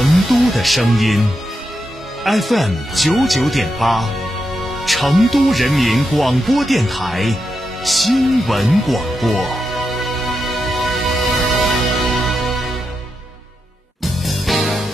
成都的声音，FM 九九点八，成都人民广播电台新闻广播。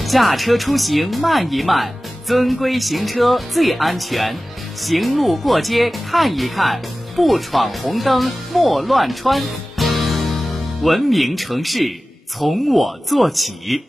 驾车出行慢一慢，遵规行车最安全。行路过街看一看，不闯红灯莫乱穿。文明城市从我做起。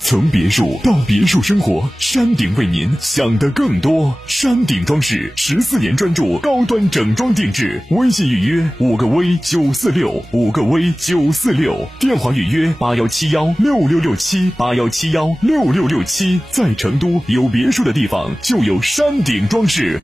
从别墅到别墅生活，山顶为您想的更多。山顶装饰十四年专注高端整装定制，微信预约五个 V 九四六五个 V 九四六，电话预约八幺七幺六六六七八幺七幺六六六七。在成都有别墅的地方就有山顶装饰。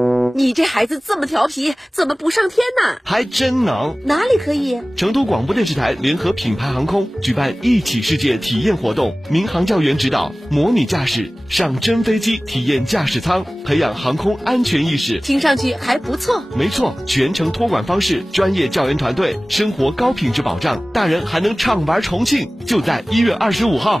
你这孩子这么调皮，怎么不上天呢？还真能。哪里可以？成都广播电视台联合品牌航空举办一起世界体验活动，民航教员指导，模拟驾驶，上真飞机体验驾驶舱，培养航空安全意识。听上去还不错。没错，全程托管方式，专业教员团队，生活高品质保障，大人还能畅玩重庆。就在一月二十五号，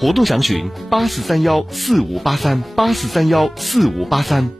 活动详询八四三幺四五八三八四三幺四五八三。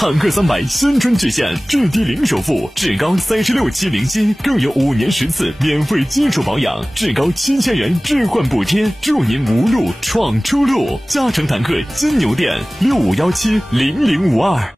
坦克三百新春巨献，至低零首付，至高三十六期零息，更有五年十次免费基础保养，至高七千元置换补贴，祝您无路闯出路。嘉诚坦克金牛店六五幺七零零五二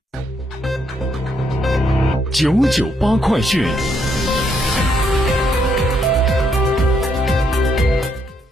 九九八快讯。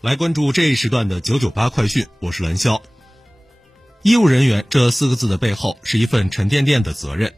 来关注这一时段的九九八快讯，我是蓝霄。医务人员这四个字的背后是一份沉甸甸的责任，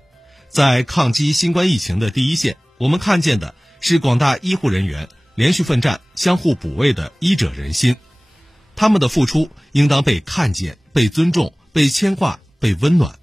在抗击新冠疫情的第一线，我们看见的是广大医护人员连续奋战、相互补位的医者仁心，他们的付出应当被看见、被尊重、被牵挂、被温暖。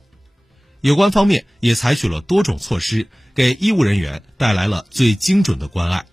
有关方面也采取了多种措施，给医务人员带来了最精准的关爱。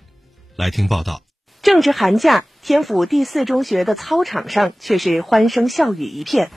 来听报道。正值寒假，天府第四中学的操场上却是欢声笑语一片。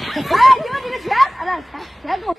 哎，给我这个钱，来，钱给我。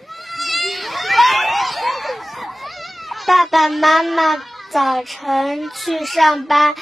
爸爸妈妈早晨去上班，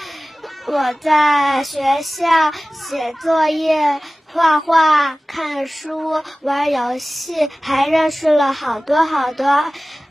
我在学校写作业、画画、看书、玩游戏，还认识了好多好多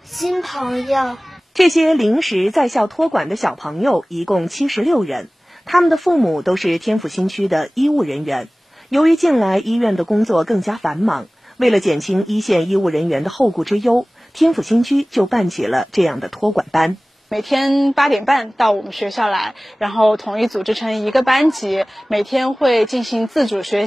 新朋友。这些临时在校托管的小朋友一共七十六人，他们的父母都是天府新区的医务人员。由于近来医院的工作更加繁忙，为了减轻一线医务人员的后顾之忧，天府新区就办起了这样的托管班。每天八点半到我们学校来，然后统一组织成一个班级，每天会进行自主学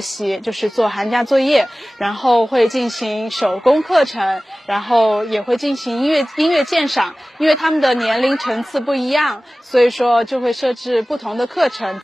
习，就是做寒假作业，然后会进行手工课程，然后也会进行音乐音乐鉴赏。因为他们的年龄层次不一样，所以说就会设置不同的课程。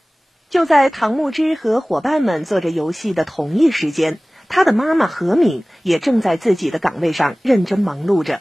就在唐木之和伙伴们做着游戏的同一时间，他的妈妈何敏也正在自己的岗位上认真忙碌着。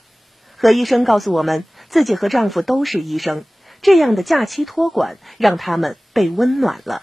何医生告诉我们，自己和丈夫都是医生，这样的假期托管让他们被温暖了。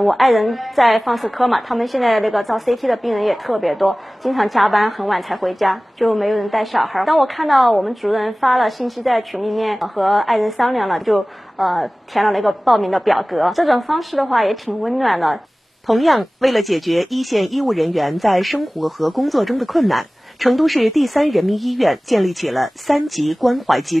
我爱人在放射科嘛，他们现在那个照 CT 的病人也特别多，经常加班很晚才回家，就没有人带小孩。当我看到我们主任发了信息在群里面，和爱人商量了，就呃填了那个报名的表格。这种方式的话也挺温暖的。同样，为了解决一线医务人员在生活和工作中的困难，成都市第三人民医院建立起了三级关怀机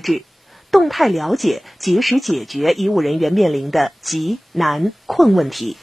制。动态了解，及时解决医务人员面临的急难困问题。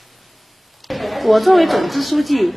我作为总支书记，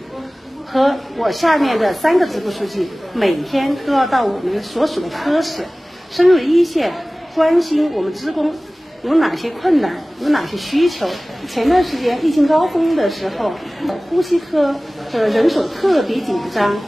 和我下面的三个支部书记，每天都要到我们所属的科室，深入一线，关心我们职工有哪些困难，有哪些需求。前段时间疫情高峰的时候，呼吸科的人手特别紧张，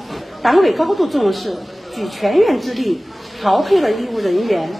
党委高度重视，举全员之力调配了医务人员。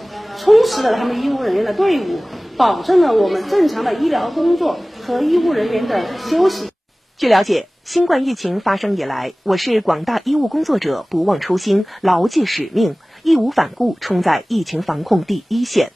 充实了他们医务人员的队伍，保证了我们正常的医疗工作和医务人员的休息。据了解，新冠疫情发生以来，我市广大医务工作者不忘初心、牢记使命，义无反顾冲在疫情防控第一线。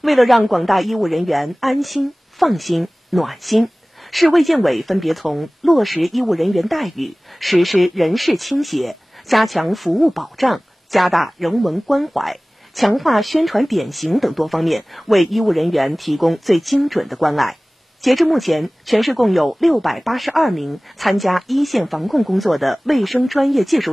为了让广大医务人员安心、放心、暖心，市卫健委分别从落实医务人员待遇、实施人事倾斜、加强服务保障、加大人文关怀。强化宣传典型等多方面，为医务人员提供最精准的关爱。截至目前，全市共有六百八十二名参加一线防控工作的卫生专业技术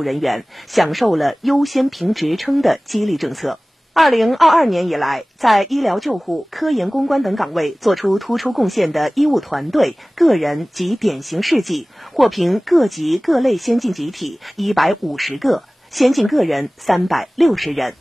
人员享受了优先评职称的激励政策。二零二二年以来，在医疗救护、科研攻关等岗位做出突出贡献的医务团队、个人及典型事迹，获评各级各类先进集体一百五十个，先进个人三百六十人。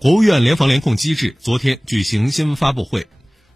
国务院联防联控机制昨天举行新闻发布会，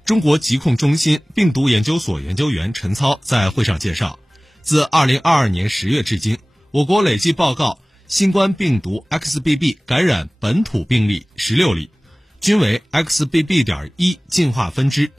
中国疾控中心病毒研究所研究员陈操在会上介绍，自二零二二年十月至今，我国累计报告。新冠病毒 XBB 感染本土病例十六例，均为 XBB. 点一进化分支。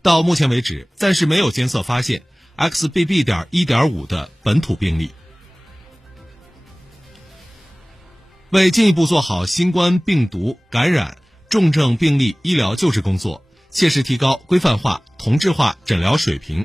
到目前为止，暂时没有监测发现 XBB. 点一点五的本土病例。为进一步做好新冠病毒感染重症病例医疗救治工作，切实提高规范化、同质化诊疗水平，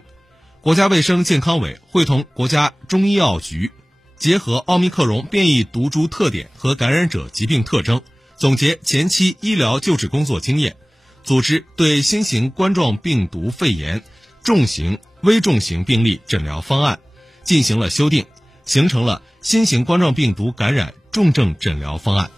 国家卫生健康委会同国家中医药局。结合奥密克戎变异毒株特点和感染者疾病特征，总结前期医疗救治工作经验，组织对新型冠状病毒肺炎重型、危重型病例诊疗方案进行了修订，形成了新型冠状病毒感染重症诊疗方案。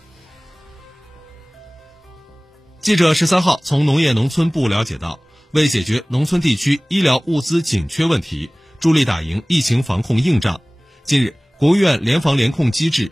记者十三号从农业农村部了解到，为解决农村地区医疗物资紧缺问题，助力打赢疫情防控硬仗，近日。国务院联防联控机制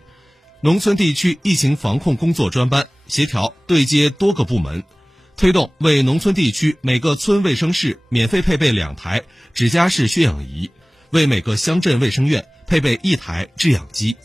农村地区疫情防控工作专班协调对接多个部门，推动为农村地区每个村卫生室免费配备两台指甲式血氧仪，为每个乡镇卫生院配备一台制氧机。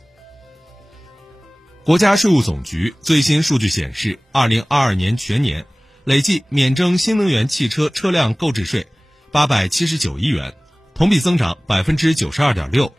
国家税务总局最新数据显示，二零二二年全年累计免征新能源汽车车辆购置税八百七十九亿元，同比增长百分之九十二点六。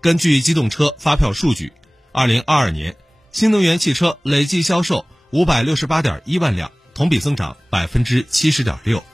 根据机动车发票数据，二零二二年新能源汽车累计销售五百六十八点一万辆，同比增长百分之七十点六。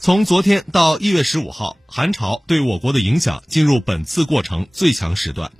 从昨天到一月十五号，寒潮对我国的影响进入本次过程最强时段，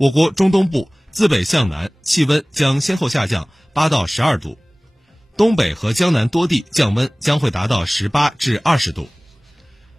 我国中东部自北向南气温将先后下降八到十二度，东北和江南多地降温将会达到十八至二十度。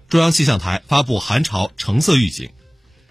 中央气象台发布寒潮橙色预警，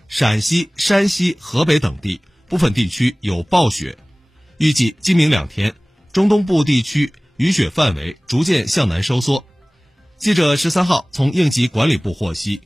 陕西、山西、河北等地部分地区有暴雪，预计今明两天中东部地区雨雪范围逐渐向南收缩。记者十三号从应急管理部获悉，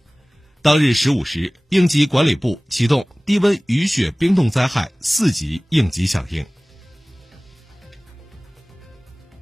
当日十五时，应急管理部启动低温雨雪冰冻灾害四级应急响应。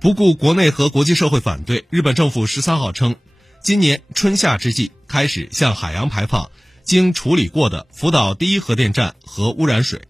不顾国内和国际社会反对，日本政府十三号称。今年春夏之际开始向海洋排放经处理过的福岛第一核电站核污染水。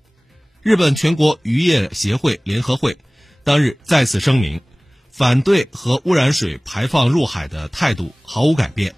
日本全国渔业协会联合会当日再次声明，反对核污染水排放入海的态度毫无改变。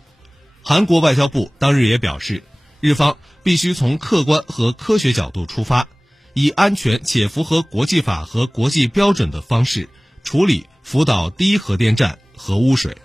韩国外交部当日也表示，日方必须从客观和科学角度出发，以安全且符合国际法和国际标准的方式处理福岛第一核电站核污水。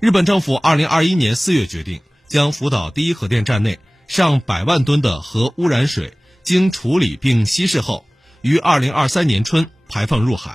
日本政府二零二一年四月决定，将福岛第一核电站内上百万吨的核污染水经处理并稀释后，于二零二三年春排放入海。